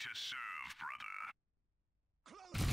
To serve, brother. Ready.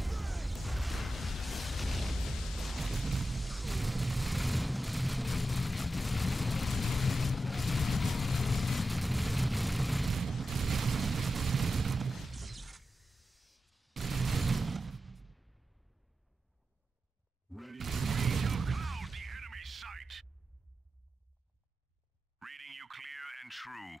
True.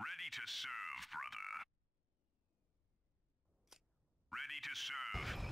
Ready to serve, brother. Ready to serve.